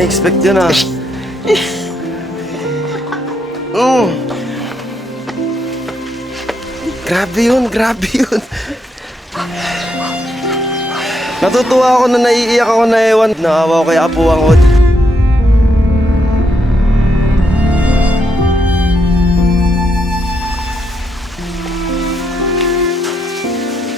na-expect yun ah. Mm. Grabe yun, grabe yun. Natutuwa ako na naiiyak ako na ewan. Naawa ko kay Apo Wangod.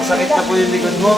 Masakit na po yung likod mo.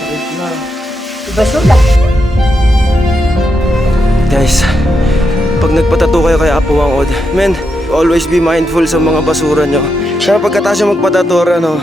Sakit na. Basura. Guys, pag nagpatato kayo kay Apo Wangod, men, always be mindful sa mga basura nyo. Siya pagkatapos nyo magpatato, ano,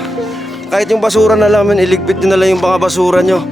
kahit yung basura na lang, men, iligpit nyo na lang yung mga basura nyo.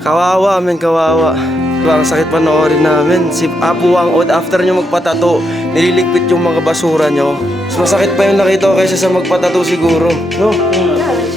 Kawawa, men, kawawa. Diba, sakit panoorin namin. Si Apo Wangod, after nyo magpatato, nililigpit yung mga basura nyo. Mas masakit pa yung nakita ko kaysa sa magpatato siguro. No?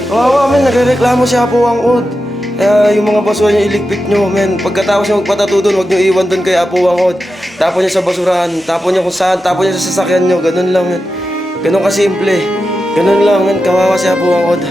Kawawa, men, nagrereklamo si Apo Wangod. Kaya yung mga basura niya iligpit nyo, men. Pagkatapos niya magpatato doon, huwag niyo iwan doon kay Apo Wangod. Tapon niya sa basurahan, tapon niya kung saan, tapon niya sa sasakyan niyo. Ganun lang, men. Ganun kasimple. Ganun lang, men. Kawawa si Apo Wangod.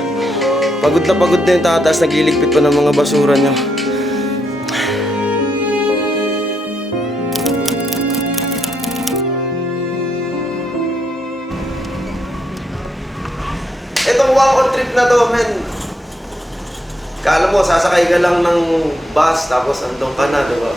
Pagod na pagod na yung tatas, nagliligpit pa ng mga basura niyo. Itong walk-on trip na to, men. Kala mo, sasakay ka lang ng bus, tapos andun ka na, di ba?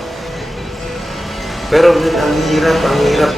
Pero, men, ang hirap, ang hirap.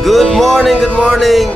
Good morning, good morning!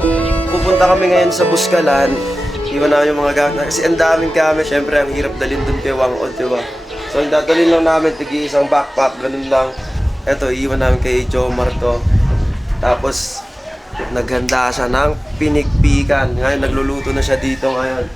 Pupunta kami ngayon sa Buskalan. Iwan namin yung mga gamit. Kasi ang daming gamit. Siyempre, ang hirap dalhin dun kay Wangod, di ba? So, yung dadalhin lang namin, tigi isang backpack, ganun lang. Eto, iwan namin kay Jomar to. Tapos, naghanda siya ng pinikpikan. Ngayon, nagluluto na siya dito ngayon.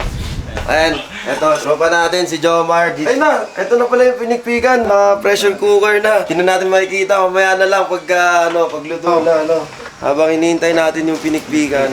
Ayan, eto, tropa natin si Jomar. Ay na, eto na pala yung pinikpikan. Na pressure cooker na. Hindi na natin makikita. Mamaya na lang pagka, ano, pagluto na, ano. Habang hinihintay natin yung pinikpikan.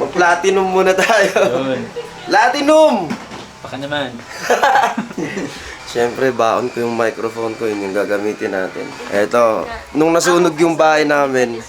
Mag-platinum muna tayo. Platinum! Baka naman. Siyempre, baon ko yung microphone ko, yun yung gagamitin natin. Eto, nung nasunog yung bahay namin,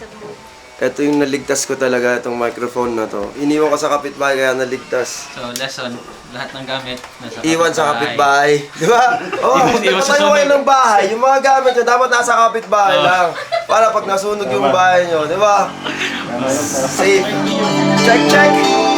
eto yung naligtas ko talaga, itong microphone na to. Iniwan ko sa kapitbahay kaya naligtas. So, lesson, lahat ng gamit nasa Iwan sa kapitbahay. Di ba? Oo, oh, Iwan sa tayo kayo sunog. ng bahay. Yung mga gamit nyo, dapat nasa kapitbahay Oo. lang. Para pag nasunog yung bahay nyo, di ba? Safe. Check, check.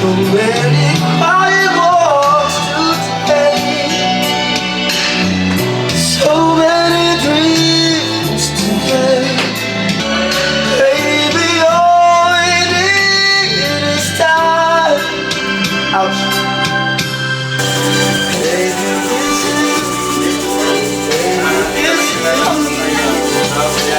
Passing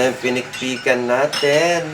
na yung pinikpikan natin.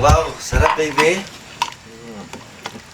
Wow, sarap baby.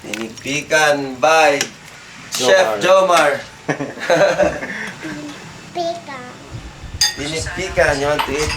Pinikpikan by Chef Jomar. Pika. Pinikpikan, you want to eat?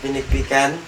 Pinikpikan?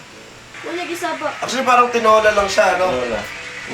Wala gisaba. Actually parang tinola lang siya, no?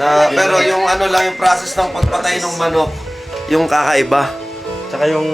Na, pero yung ano lang, yung process ng pagpatay ng manok, yung kakaiba. Tsaka yung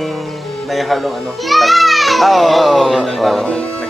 naihalong ano. Ah, oo, oo, oo, Yun lang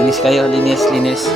Linis kayo, linis, linis.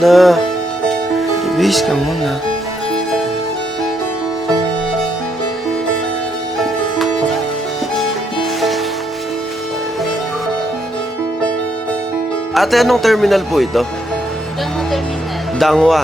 Na. Ibis ka muna. Ate, anong terminal po ito? Mo terminal. Dangwa.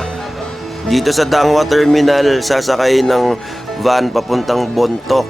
Dito sa Dangwa Terminal, sasakay ng van papuntang Bontok.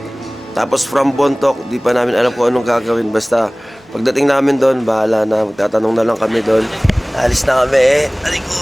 Tapos from Bontok, di pa namin alam kung anong gagawin. Basta pagdating namin doon, bahala na. Magtatanong na lang kami doon. Alis na kami. Aling ko.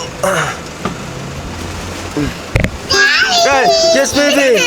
Hey, yes baby!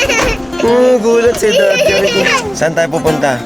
Mm, gulat si dad. Aling ko. Saan tayo pupunta?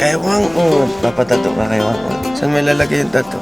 Kay Wang Od. Papatato ka kay Wang Od. Saan may lalagay yung tato?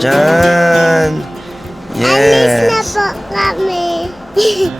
Diyan. Yes. po kami.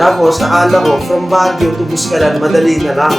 Tapos, akala ko, from Baguio to Buscalan, madali na lang.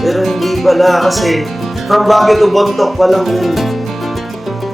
Pero hindi pala kasi from Baguio to Bontok pa lang yun.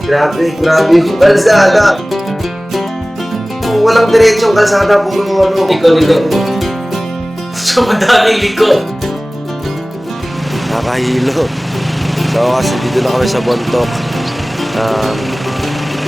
Grabe, grabe yung kalsada. Kung walang diretsong kalsada, puro ano. Liko-liko. So, madaming liko. Nakahilo. So, kasi dito na kami sa Bontok. Um,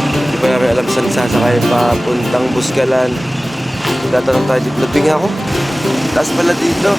hindi pa namin alam saan sasakay papuntang Buscalan. Tatanong tayo dito. Labing ako. Taas pala dito.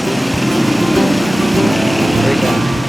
Teka.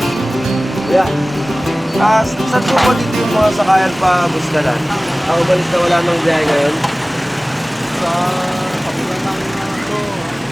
Yeah. Ah, saan po ba dito yung mga sakayan pa Buscalan? Ako balis na wala nang biyahe ngayon? Sa kapila ng ito,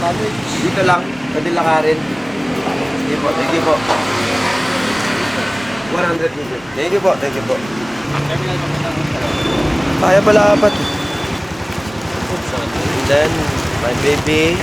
college. Dito lang? Pwede lakarin? Sige po, thank you po. 100 meter. Thank you po, thank you po. Kaya pala apat. And then, my baby.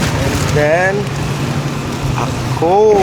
And then, ako.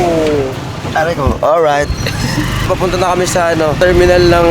Aray ko, alright. Papunta na kami sa ano, terminal ng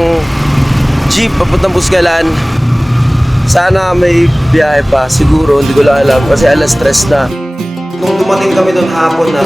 jeep papuntang Busgalan. Sana may biyahe pa. Siguro, hindi ko lang alam kasi alas stress na. Nung dumating kami doon hapon na,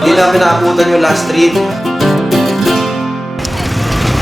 hindi namin naabutan yung last street.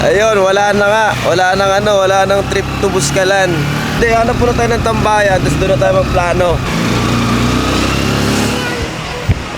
Ayun, wala na nga. Wala nang ano, wala nang trip to Buscalan. Hindi, hanap po na tayo ng tambayan, tapos doon na tayo magplano.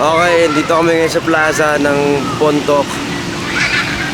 Okay, dito kami ngayon sa plaza ng Pontok.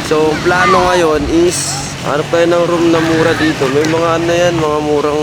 So, plano ngayon is, hanap tayo ng room na mura dito. May mga ano yan, mga murang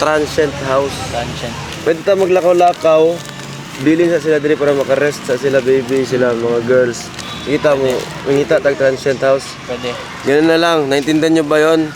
transient house. Luncheon. Pwede tayo maglakaw-lakaw. Bili sa sila diri para makarest sa sila baby, sila mga girls. Kita mo, mangita tag transient house. Pwede. Ganun na lang, naintindihan nyo ba yon?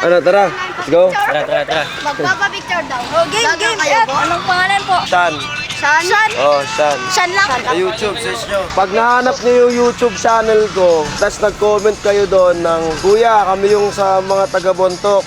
Ano, tara, let's go. Tara, tara, tara. Magpapapicture daw. Oh, game, game. Kayo? Anong pangalan po? Shan. Shan? Shan? Oh, Shan. Shan lang. Sa YouTube, search nyo. Pag nahanap nyo yung YouTube channel ko, tapos nag-comment kayo doon ng, Kuya, kami yung sa mga taga-bontok.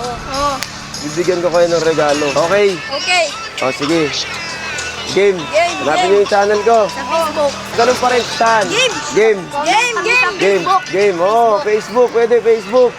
Oo. Bibigyan ko kayo ng regalo. Okay. Okay. Oh, sige. Game. Game, Hanapin yung channel ko. Sa Facebook. Ganun pa rin, Shan. Game. Game. Game, game. Game, game. Oh, Facebook, pwede Facebook.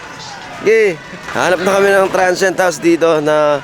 Okay. Hanap na kami ng transient house dito na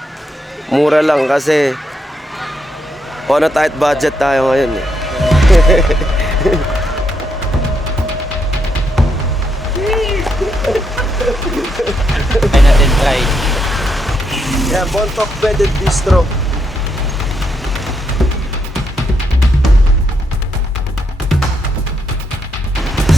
mura lang kasi on a tight budget tayo ngayon eh. Try natin try. Yan, Bontok Bedded Bistro.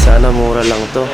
Sana mura lang to.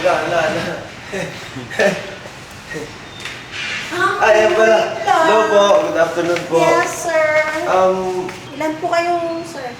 Wala, wala, wala. Ay, ayan pala. Hello po. Good afternoon po. Yes, sir. Um, Ilan po kayong, sir?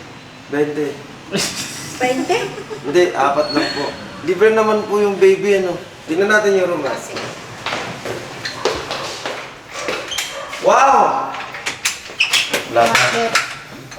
20. 20? Hindi, apat lang po. Libre naman po yung baby, ano. Tingnan natin yung room, ah. Wow! Laki.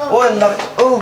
Oh, ang laki. Oh,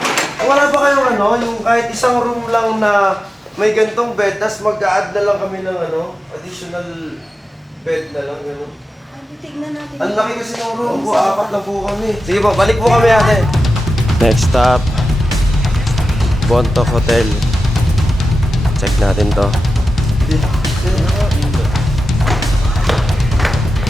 wala ba kayong ano, yung kahit isang room lang na may gantong bed, tas mag-add na lang kami ng ano, additional bed na lang, gano'n. Tignan natin. Ang laki kasi ng room ko, apat na po kami. Sige po, balik po kami ate. Next stop, Bontok Hotel. Check natin to.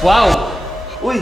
Wow! Uy!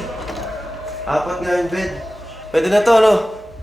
Apat nga yung bed. Pwede na to, no?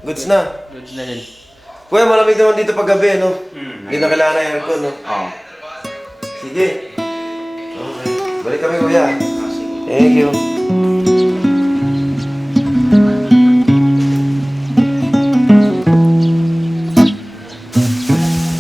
Goods na. Goods na din. Kuya, malamig naman dito pag gabi, no? Hmm. Hindi na kailangan ng aircon, no? Oo. Oh. Sige. Okay. Balik kami, kuya. Thank you.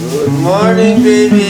Good morning, baby!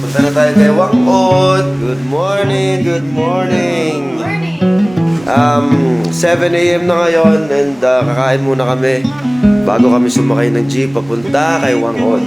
Punta na tayo kay Wangod. Good morning, good morning. Good morning. Um, 7 a.m. na ngayon and uh, kakain muna kami bago kami sumakay ng jeep papunta kay Wangod.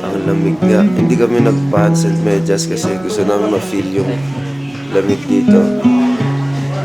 Ang lamig nga. Hindi kami nag-pants and medyas kasi gusto namin ma-feel yung lamig dito.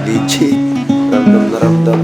Legit. Ramdam na ramdam.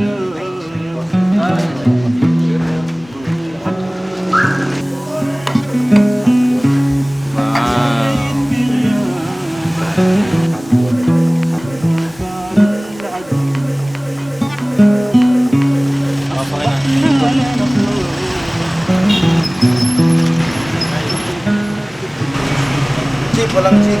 walang seat.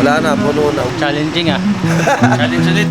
Wala na, puno na. Challenging ah. Challenge ulit.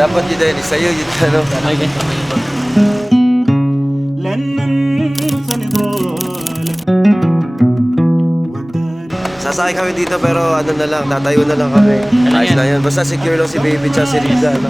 Dapat yun dahil sa'yo, yun tanong. Okay. Sasakay kami dito pero ano na lang, tatayo na lang kami. Ayos yan? na yan. Basta secure lang si baby tsaka si Riza. Ano?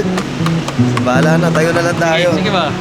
Bahala na, tayo na lang tayo. Sige ba?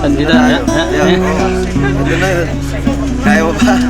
Andito na. Tayo. Yeah, oo. Ito na. Kaya mo pa?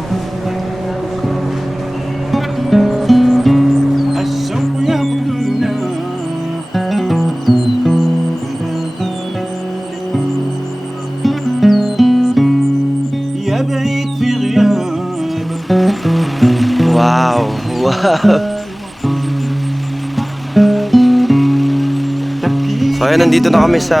Na kami sa...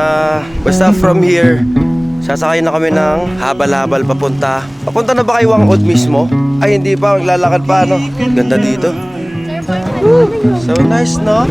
Basta from here, sasakay na kami ng habal-habal papunta. Papunta na ba kay Wangod mismo? Ay, hindi pa. Maglalakad pa, no? Ganda dito. So nice, no?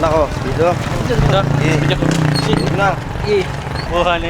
Anak ko, dito. Dito. Eh, Video ko. dito na. Eh. Buha na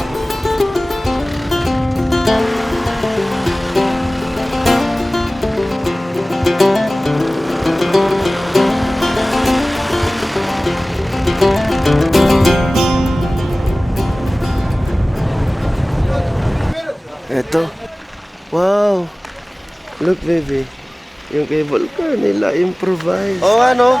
Yung cable car nila, improvise. Oh, ano?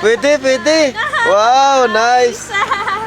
Pwede, pwede. Wow, nice.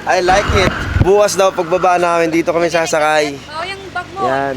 I like it. Bukas daw pagbaba namin, dito kami sasakay. Oh, yung bag mo. Yan.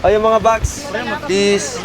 Oh, yung mga bags. Please.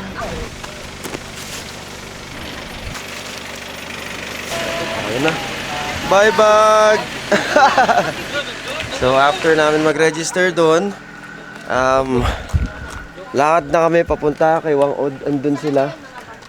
Ayun na. Bye, bag! so, after namin mag-register doon, um, lakad na kami papunta kay Wangod. Andun sila.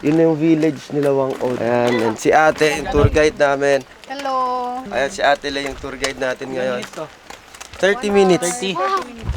Yun na yung village nila Wangod. Ayan, and si ate, yung tour guide namin. Hello. Ayan, si ate lang yung tour guide natin ngayon. 30 minutes. 30.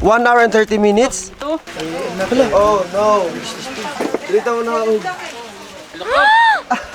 1 hour and 30 minutes? Hala. Oh, no. Dito mo na ako.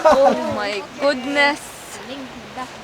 Oh my goodness.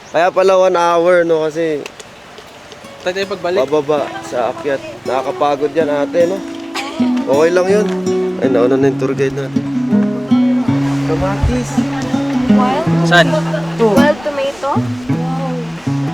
Kaya pala 1 hour, no? Kasi Tayo tayo pagbalik. bababa sa akyat. Nakakapagod yan ate, no? Okay lang yun. Ay, nauna na yung tour guide natin. Kamatis. Wild? Saan? Wild tomato?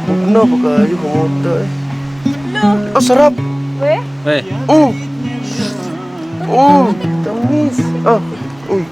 Huwag na, baka ayaw pumunta eh. Oh, sarap! Weh? Eh. Mm! Mm! Tamis! Ah! Mm!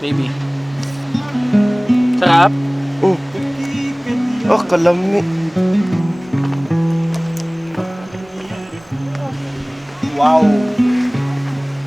Baby. Sarap. Mm! Oh, kalami! Wow!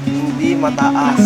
Hindi mataas.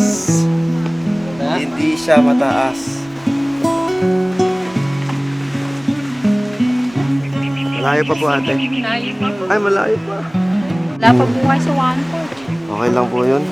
Hindi siya mataas. Malayo pa po ate. Layo pa. Ay, malayo pa. Wala pa buhay sa one port. Okay lang po yun.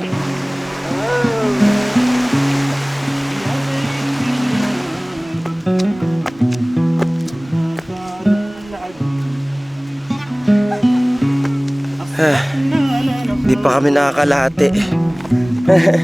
Di pa kami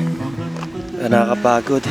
nakakalahati. Nakakapagod.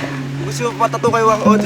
Gusto mo patato kay Wangod?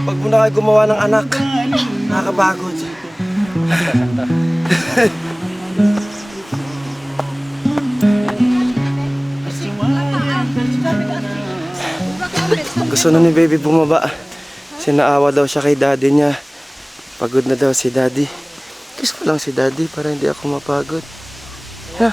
Pag mo na kayo gumawa ng anak, nakakapagod. Gusto na ni baby bumaba. Sinaawa daw siya kay daddy niya. Pagod na daw si daddy. Kiss mo lang si daddy para hindi ako mapagod. Ha?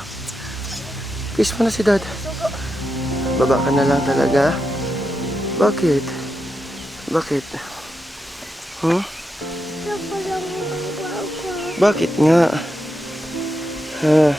Kiss mo na si dad. Baba ka na lang talaga. Bakit? Bakit? Huh? Bakit nga? Ha?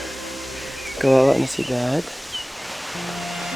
Kawawa na si dad.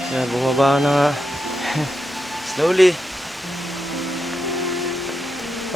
Kaya bumaba na nga. Slowly.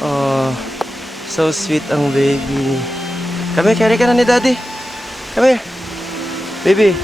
Oh, so sweet ang baby. Here, carry ka na ni daddy. Here. Baby,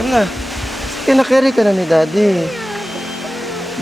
come na. Sige, na-carry ka na ni daddy.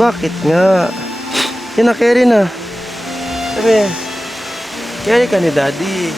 Bakit nga? Kina-carry na. Here. Carry ka ni daddy.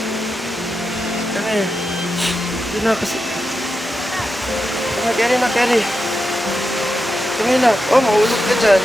Here. Hindi na kasi. Here, carry na, carry. Here na. Oh, mahulog ka dyan.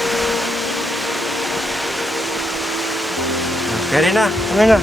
Carry na. Here na.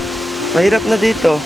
Mahirap na dito.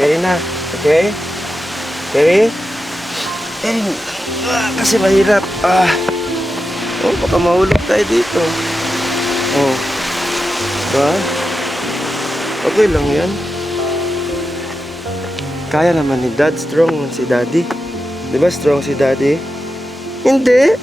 Carry na. Okay? Carry? Carry. Ah, kasi mahirap. Ah. Oh, baka mahulog tayo dito. Oh. Ba? Okay lang yan. Kaya naman ni dad. Strong man si daddy. Di ba strong si daddy? Hindi.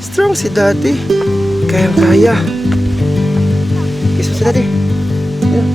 Strong si daddy. Kaya kaya. Kiss mo si daddy. Yeah.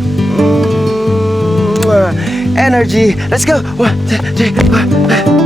Mwah. Energy. Let's go. One, two, three, four.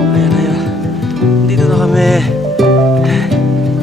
Ayan, ayan. Dito na kami.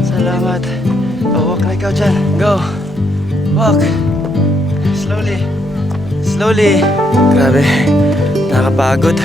Salamat. Oh, walk na ikaw dyan. Go. Walk. Slowly. Slowly. Grabe. Nakapagod.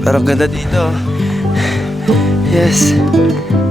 Pero ganda dito. Yes.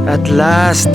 At last.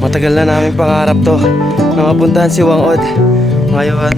Matagal na namin pangarap to. Na mapuntahan si Wangod. Ngayon,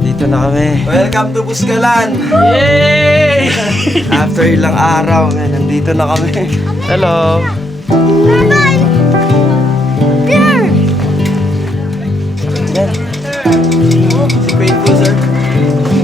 dito na kami. Welcome to Buskalan! Yay! After ilang araw, man, nandito na kami. Hello! Yan. Si Painful, sir.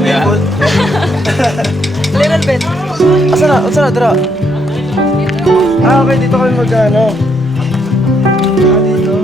Painful. Little bit. Asa na? Asa na? Tara. Ah, okay. Dito kami mag-ano. Ah, dito.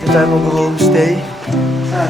Dito tayo mag-homestay.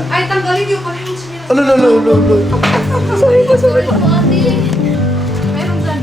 Ay, tanggalin yung pahingis Alo, alo, alo, alo, alo. Sorry po, sorry po. Meron dyan.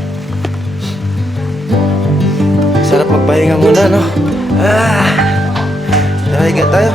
Sarap magpahinga muna, no? Ah! Tara, higa tayo.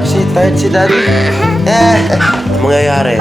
Kasi tired si daddy. Eh! Ang mangyayari,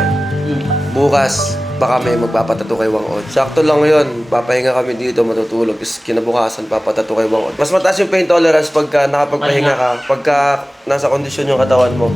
bukas, baka may magpapatato kay Wangod. Sakto lang yun. Papahinga kami dito, matutulog. Tapos kinabukasan, papatato kay Wangod. Mas mataas yung pain tolerance pagka nakapagpahinga ka. Pagka nasa kondisyon yung katawan mo.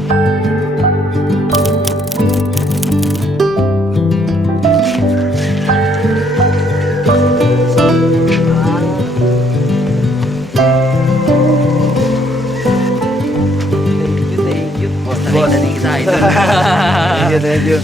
Kayo ngayon?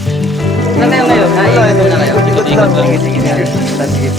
Ah, muna kayo. Ikot lang. Sige, sige, sige.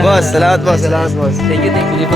Boss, salamat boss, salamat boss. Thank you, thank you.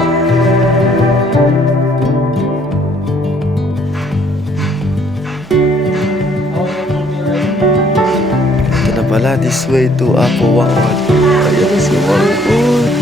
Ito na pala, this way to Apo Wangod. Ayan na si Wangod.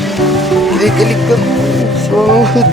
Kilig-kilig ka po. Si Wangod.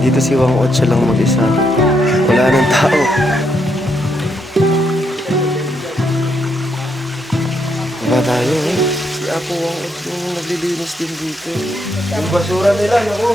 Dito si Wangod siya lang mag-isa. Wala nang tao. Diba tayo eh? Si Apo Wangod yung naglilinis din dito. Yung basura nila, naku.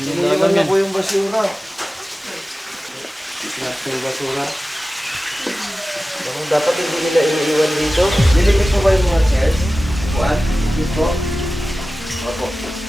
Hindi naman na po yung basura. Pinakta yung basura. Naku, dapat hindi nila iniiwan dito. Nilipit mo ba yung mga chairs? One, two po. Opo.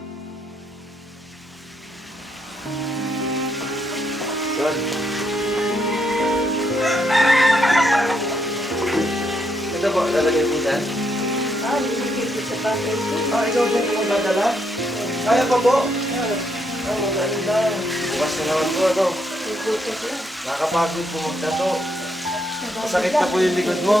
Masakit na po yung likod mo.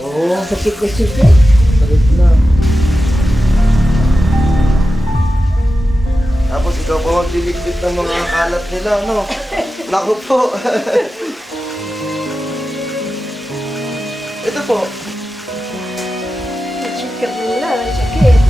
Oo. Sakit na sakit. Sakit na. Tapos ikaw pa magliligpit ng mga kalat nila, no? Naku po. Ito po. Sakit nila, sakit.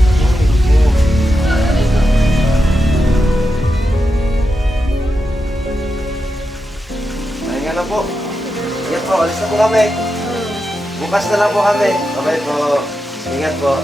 Mahinga na po. Ingat po, alis na po kami. Bukas na lang po kami. Bye po. Ingat po.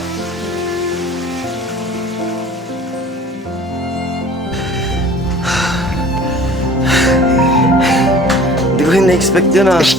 Hindi ko rin na-expect yun ah.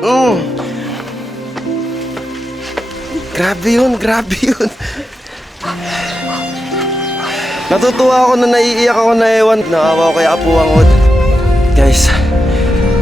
Mm. Grabe yun, grabe yun. Natutuwa ako na naiiyak ako na ewan. Naawa ko kay Apo Wangod. Guys,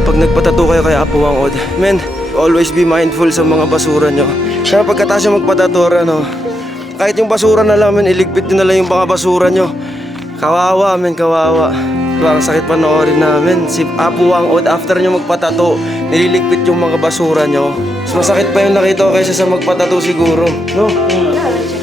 pag nagpatato kayo kay Apo Wangod, men, always be mindful sa mga basura nyo. Kaya pagkatapos nyo magpatato, ano, kahit yung basura na lang, men, iligpit nyo na lang yung mga basura nyo. Kawawa, men, kawawa. Parang sakit panoorin namin. Si Apo Wangod, after nyo magpatato, nililigpit yung mga basura nyo. Mas masakit pa yung nakita ko kaysa sa magpatato siguro. No?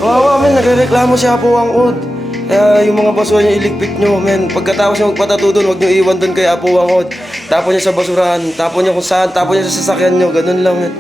Kawawa, men, nagrereklamo si Apo Wangod. Kaya yung mga basura niya iligpit nyo, men. Pagkatapos niya magpatato doon, huwag niyo iwan doon kay Apo Wangod. Tapon niya sa basurahan, tapon niya kung saan, tapon niya sa sasakyan niyo. Ganun lang, men.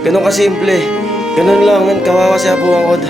Ganun kasimple. Ganun lang, men. Kawawa si Apo Wangod.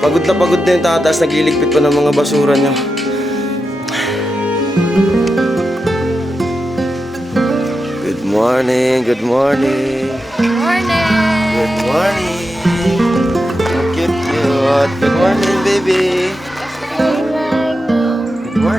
Pagod na pagod na yung tatas, nagliligpit pa ng mga basura niyo. Good morning, good morning. Morning! Good morning. Cute, cute. Good morning, baby.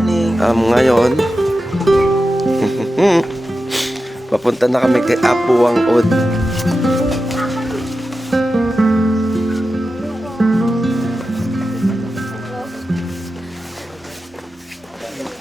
Morning. Um, ngayon, papunta na kami kay Apo Wangod.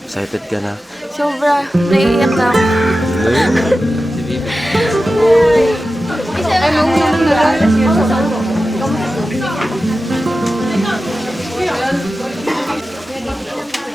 Excited ka na? Sobra, naiiyak na ako. Mauna mo na lang.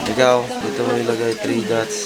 Ikaw, dito mo nilagay 3 dots.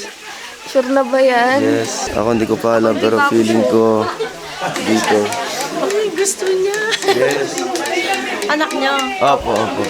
Sure na ba yan? Yes. Ako hindi ko pa alam pero feeling ko dito. Ay, gusto niya. Yes. Anak niya. Opo, opo.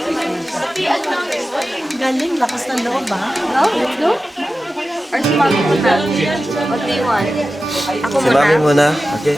Galing, lakas ng loob ah. No? Let's go? Or si Mami muna? What do you want? Ako Si muna? mami muna. Okay.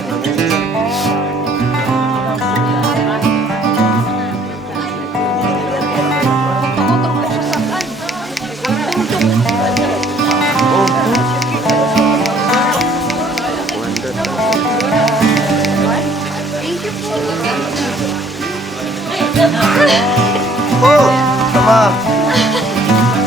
Tama.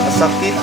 Masakit.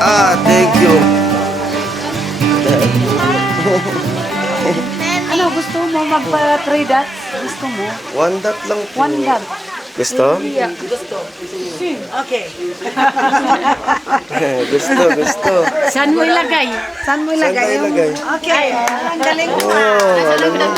Ah, thank you. Ano, gusto mo magpa-three dots? Gusto mo? One dot lang po. One dot. Gusto? Yeah. Okay. gusto, gusto. Saan mo ilagay? Saan mo Saan tayo ilagay? Okay. Ang galing mo. Oh, alam mo.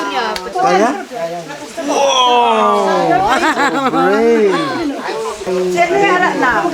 Kaya? Wow! Great! Sino yara na?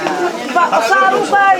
Ba, kasaro ba?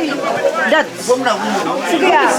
Dots. Sige ah.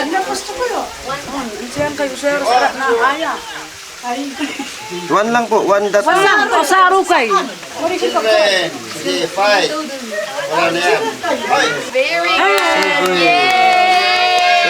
Ano gusto ko yun? Siyan kayo, sir. Sarap na kaya. One lang po, one dot. Wala, kasaro kay. Sige, five. Wala na yan. Hoy! Very good! Yay!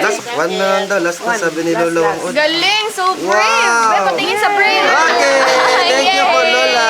Last one na lang daw, last na sabi ni Lolo. Galing! So brave! Wow! Patingin sa brave! Okay, thank you po, Lola.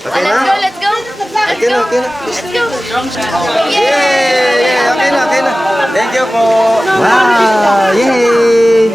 Okay Oh, let's na? go, let's go! Okay na, okay na. Let's go. Yay! Okay na, okay na. Thank you po. Wow! Yay!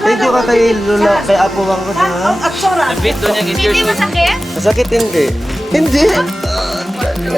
Thank you ka kay Lula, kay Apo Wang ko ha. At sora. Bit doon yung Hindi masakit? Masakit hindi. Hindi.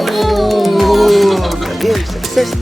Oh, Game, success.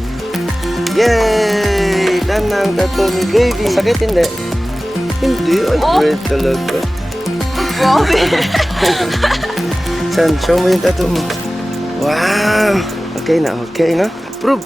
Yay! Tanang tato ni baby. Masakit hindi. Hindi. Ay, great talaga. San, show mo yung tattoo mo. Wow! Okay na, okay na. Prove.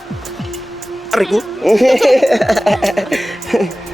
Aray ko.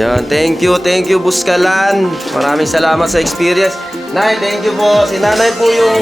Yan, thank you, thank you Buskalan. Maraming salamat sa experience. Nay, thank you po. Si Nanay po yung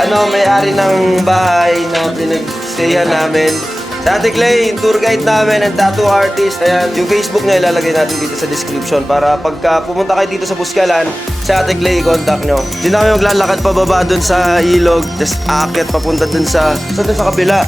ano, may-ari ng bahay na pinag-stayan namin. Sa Ate Clay, tour guide namin and tattoo artist. Ayan, yung Facebook niya ilalagay natin dito sa description para pagka pumunta kayo dito sa Buskalan, sa Ate Clay, contact nyo. Hindi na kami maglalakad pababa dun sa ilog, just aakyat papunta dun sa, sa dun sa kabila.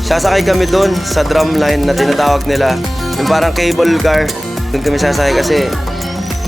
Sasakay kami doon sa drum line na tinatawag nila. Yung parang cable car. Doon kami sasakay kasi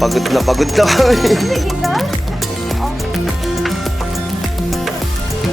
pagod na pagod na kami.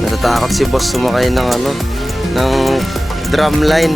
Natatakot si boss sumakay ng ano, ng drum line.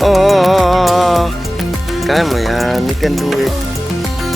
Oo. Kaya mo yan. You can do it.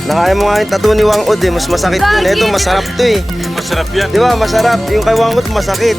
Nakaya mo nga yung tattoo ni Wang Od eh. Mas masakit yun. Ito, masarap to eh. Masarap yan. Di ba? Masarap. Yung kay Wang Od, masakit.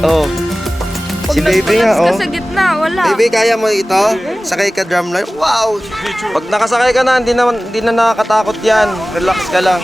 Oh. Si baby nga, oh. Sa gitna, wala. Baby, kaya mo ito? Sakay ka drumline? Wow! Pag nakasakay ka na, hindi na, hindi na nakakatakot yan. Relax ka lang.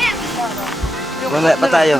Mamaya pa tayo.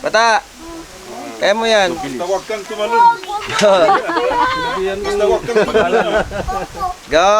Bata! Kaya mo yan. Basta huwag kang tumalon. Basta huwag kang tumalon. Go!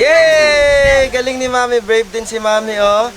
Yay! Galing ni Mami. Brave din si Mami, oh.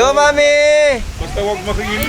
Go, Mami! Basta huwag makingin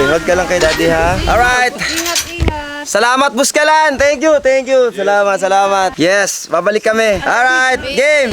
Tingod ka lang kay Daddy, ha? Alright! Ingat, ingat. Salamat, Buskalan! Thank you, thank you. Salamat, salamat. Yes, babalik kami. Alright, game!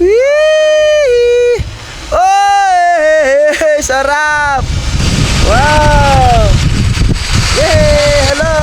Whee! Oy! Sarap! Wow! Yay! Hello!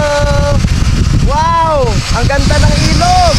Wow! Ang ganda ng ilog!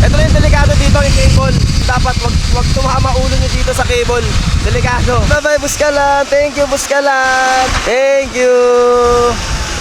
Ito na yung delikado dito yung cable. Dapat wag, wag tumama ulo nyo dito sa cable. Delikado. Bye-bye, Buskalan. Thank you, Buskalan. Thank you.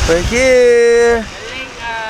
We're here.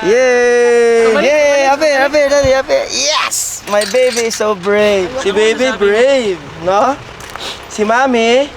Yay! Yay! Ape, ape, daddy, ape. Yes! My baby is so brave. Si baby brave, no? Si mami,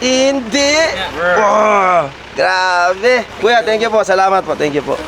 hindi. Wow! Grabe. Kuya, thank you po. Salamat po. Thank you po.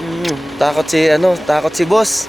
Mm, takot si ano, takot si boss.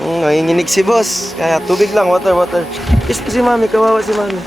Mm, nanginginig si boss. Kaya tubig lang, water, water. Po si mami, kawawa si mami.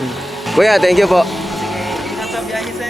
Mm. Kuya, thank you po.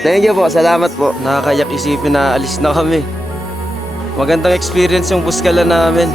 Thank you po, salamat po. Nakakayak isipin na alis na kami. Magandang experience yung buskalan namin.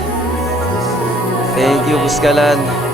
Thank you, buskalan.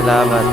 Salamat.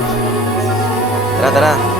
Tara, tara.